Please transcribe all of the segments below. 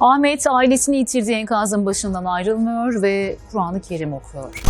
Ahmet ailesini yitirdiği enkazın başından ayrılmıyor ve Kur'an-ı Kerim okuyor.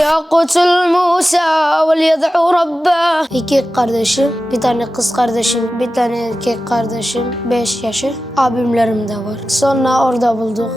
Yakut'ul Musa ve yed'u Rabbah. İki kardeşim, bir tane kız kardeşim, bir tane erkek kardeşim, beş yaşı. Abimlerim de var. Sonra orada bulduk.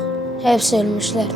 Hepsi ölmüşler.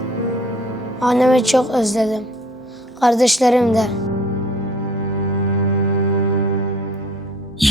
Annemi çok özledim. Kardeşlerim de.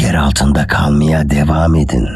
Yer altında kalmaya devam edin.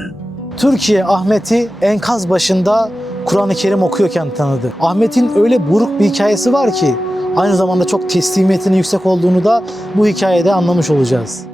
Türkiye Ahmet'i enkaz başında Kur'an-ı Kerim okuyorken tanıdı. Ahmet'in öyle buruk bir hikayesi var ki aynı zamanda çok teslimiyetinin yüksek olduğunu da bu hikayede anlamış olacağız.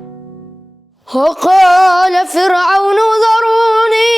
وقال فرعون ذروني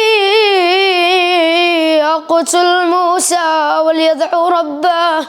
أقتل موسى وليدعو ربه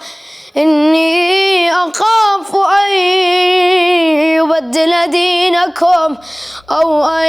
إني أخاف أن يبدل دينكم أو أن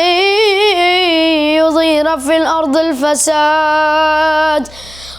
يظهر في الأرض الفساد.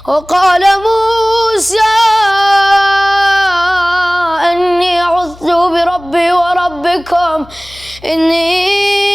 وقال موسى إني عذت بربي وربكم إني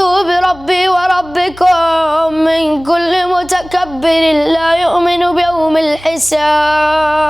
عذت بربي وربكم من كل متكبر لا يؤمن بيوم الحساب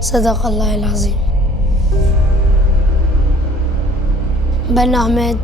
صدق الله العظيم Ben Ahmet,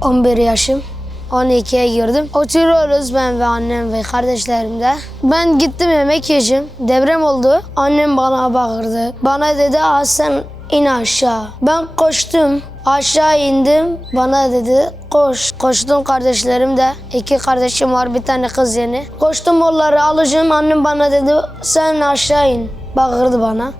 11 yaşım. 12'ye girdim. Oturuyoruz ben ve annem ve kardeşlerim de. Ben gittim yemek yiyeceğim. Deprem oldu. Annem bana bağırdı. Bana dedi "Aa, sen in aşağı. Ben koştum. Aşağı indim. Bana dedi koş. Koştum kardeşlerim de. İki kardeşim var bir tane kız yeni. Koştum onları alacağım. Annem bana dedi sen aşağı in. Bağırdı bana.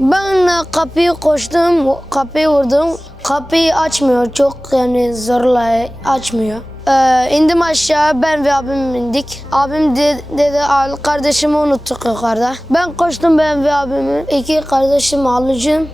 Ben kapıyı koştum, kapıyı vurdum. Kapıyı açmıyor, çok yani zorla açmıyor. Ee, indim aşağı, ben ve abim indik. Abim de- dedi, "Al, kardeşimi unuttuk yukarıda. Ben koştum ben ve abimi, iki kardeşimi alacağım.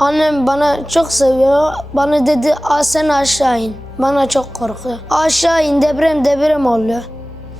Annem bana çok seviyor. Bana dedi, sen aşağı in. Bana çok korkuyor. Aşağı in, deprem deprem oluyor.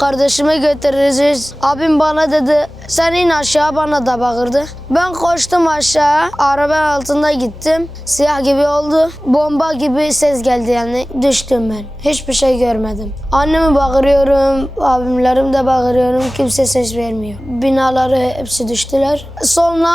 Kardeşimi götüreceğiz. Abim bana dedi sen in aşağı bana da bağırdı. Ben koştum aşağı. Arabanın altında gittim. Siyah gibi oldu. Bomba gibi ses geldi yani. Düştüm ben. Hiçbir şey görmedim. Annemi bağırıyorum. Abimlerim de bağırıyorum. Kimse ses vermiyor. Binaları hepsi düştüler. Sonra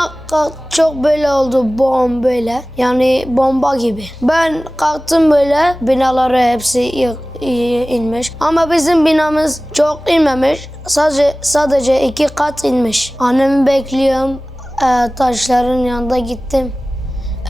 çok böyle oldu. Bom böyle. Yani bomba gibi. Ben kalktım böyle. Binaları hepsi yık, iyi inmiş. Ama bizim binamız çok inmemiş. Sadece sadece iki kat inmiş. Annemi bekliyorum. Ee, taşların yanında gittim.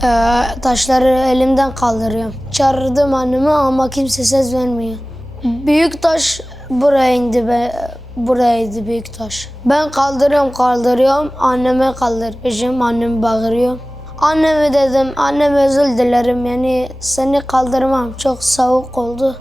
Ee, taşları elimden kaldırıyorum. Çağırdım annemi ama kimse ses vermiyor. Büyük taş buraya indi be. Buraydı büyük taş. Ben kaldırıyorum kaldırıyorum. Anneme kaldıracağım. Annem bağırıyor. Anneme dedim, annem özür dilerim yani seni kaldırmam. Çok soğuk oldu.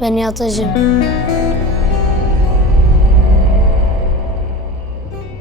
Ben yatacağım.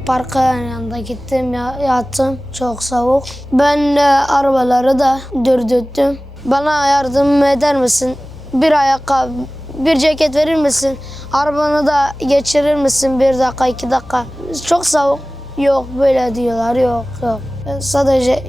Parka yanında gittim ya, yattım. Çok soğuk. Ben de arabaları da dürdüttüm. Bana yardım eder misin? Bir ayakkabı, bir ceket verir misin? Arabanı da geçirir misin bir dakika, iki dakika? Çok soğuk. Yok böyle diyorlar. Yok yok. Sadece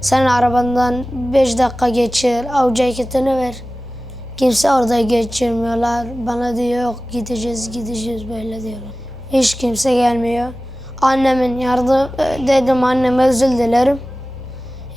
sen arabandan beş dakika geçir. Av ceketini ver. Kimse orada geçirmiyorlar. Bana diyor yok gideceğiz gideceğiz böyle diyorlar. Hiç kimse gelmiyor. Annemin yardım e, dedim anneme özür dilerim.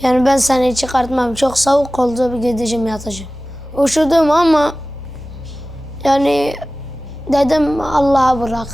Yani ben seni çıkartmam. Çok soğuk oldu gideceğim yatacağım. Üşüdüm ama yani dedim Allah'a bırak.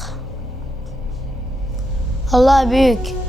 Allah büyük.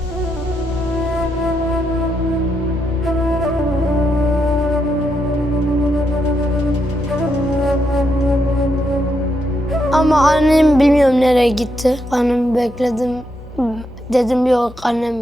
Ama annem bilmiyorum nereye gitti. Annemi bekledim. Dedim yok annem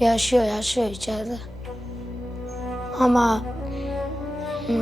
yaşıyor yaşıyor içeride. Ama hmm,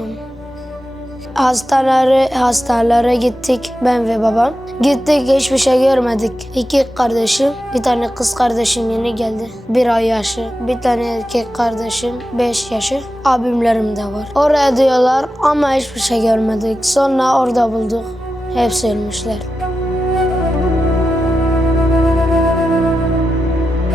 hastanelere, hastanelere gittik ben ve babam. Gittik hiçbir şey görmedik. İki kardeşim, bir tane kız kardeşim yeni geldi. Bir ay yaşı. Bir tane erkek kardeşim, beş yaşı. Abimlerim de var. Oraya diyorlar ama hiçbir şey görmedik. Sonra orada bulduk. Hepsi ölmüşler.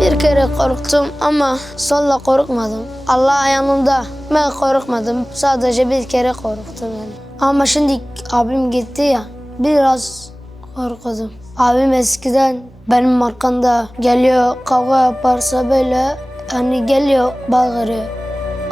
Bir kere korktum ama sonra korkmadım. Allah yanımda. Ben korkmadım. Sadece bir kere korktum yani. Ama şimdi abim gitti ya. Biraz korkudum. Abim eskiden benim arkamda geliyor kavga yaparsa böyle hani geliyor bağırıyor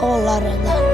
oğullarına.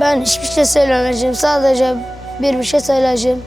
Ben hiçbir şey söylemeyeceğim. Sadece bir bir şey söyleyeceğim.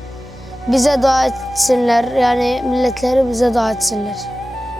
Bize dua etsinler. Yani milletleri bize dua etsinler.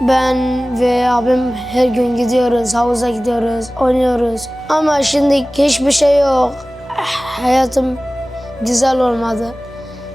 Ben ve abim her gün gidiyoruz, havuza gidiyoruz, oynuyoruz. Ama şimdi hiçbir şey yok. Hayatım güzel olmadı.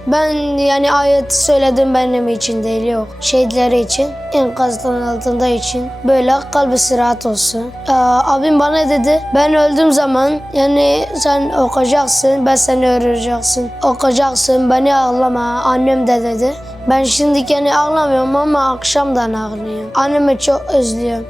Ben yani ayet söyledim benim için değil yok. Şehitleri için, enkazdan altında için böyle kalbi sıraat olsun. Ee, abim bana dedi ben öldüğüm zaman yani sen okuyacaksın, ben seni öğreteceksin. Okuyacaksın, beni ağlama. Annem de dedi. Ben şimdi yani ağlamıyorum ama akşamdan ağlıyorum. Annemi çok özlüyorum.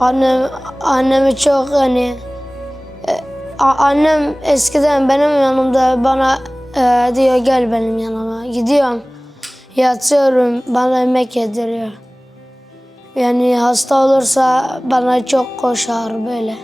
Annem, annemi çok hani Annem eskiden benim yanımda bana e, diyor gel benim yanıma. Gidiyorum. Yatıyorum. Bana yemek yediriyor. Yani hasta olursa bana çok koşar böyle.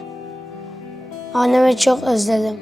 Annemi çok özledim.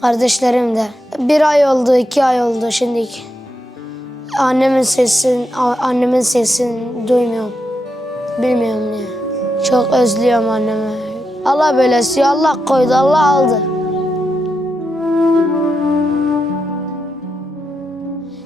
Kardeşlerim de. Bir ay oldu, iki ay oldu şimdi. Annemin sesini, annemin sesini duymuyorum. Bilmiyorum niye. Çok özlüyorum annemi. Allah böyle istiyor. Allah koydu, Allah aldı.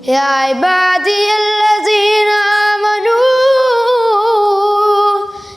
يا عبادي الذين آمنوا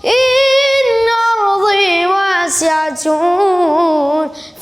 إن أرضي واسعة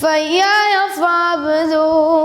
فإياي فاعبدون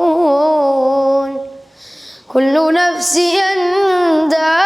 كل نفس ذائقة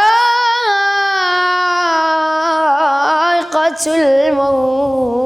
الموت.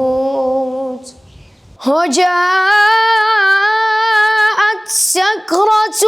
وجاءت سكرة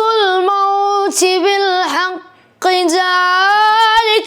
الموت بالحق ذلك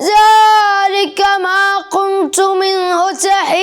ذلك ما قمت منه تحيل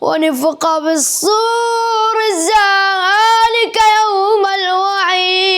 ونفق بالصور ذلك يوم الوعيد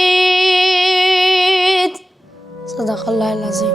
صدق الله العظيم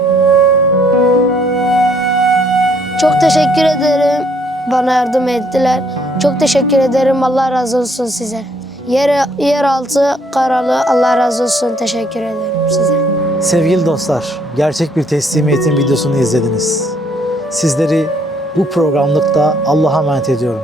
Çok teşekkür ederim. Bana yardım ettiler. Çok teşekkür ederim. Allah razı olsun size. Yer, yeraltı karalı Allah razı olsun. Teşekkür ederim size. Sevgili dostlar, gerçek bir teslimiyetin videosunu izlediniz. Sizleri bu programlıkta Allah'a emanet ediyorum.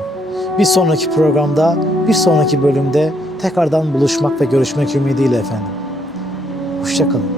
Bir sonraki programda, bir sonraki bölümde tekrardan buluşmak ve görüşmek ümidiyle efendim. Hoşçakalın.